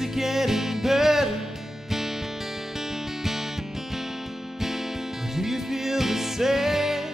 getting better? Or do you feel the same?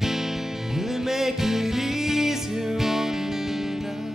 Will it make it easier on you now?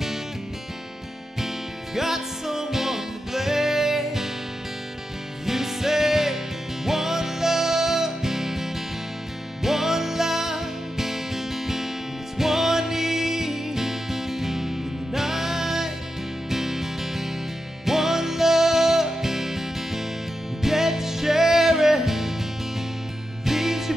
You've got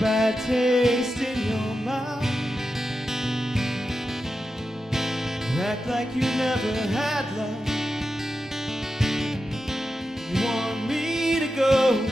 bad taste in your mouth? Act like you never had love. You want me to go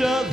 other,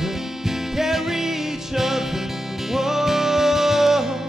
carry each other. Whoa.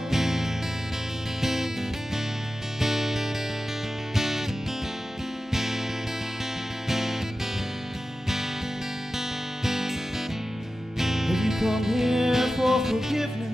Have you come here for forgiveness?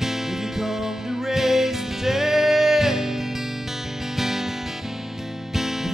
You come to raise the dead?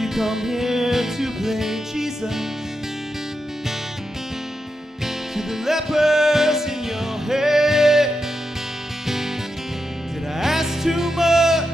You come here to play Jesus? The lepers in your head? Did I ask too much?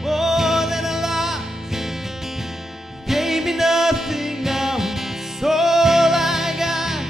More than a lot? You gave me nothing now, it's all I got.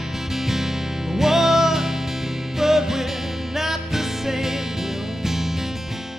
One, but we're not the same.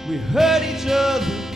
We hurt each other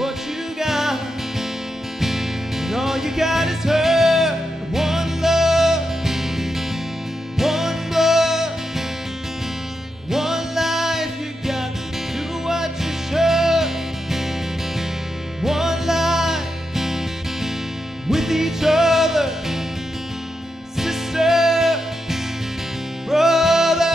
what you got. And all you got is hurt.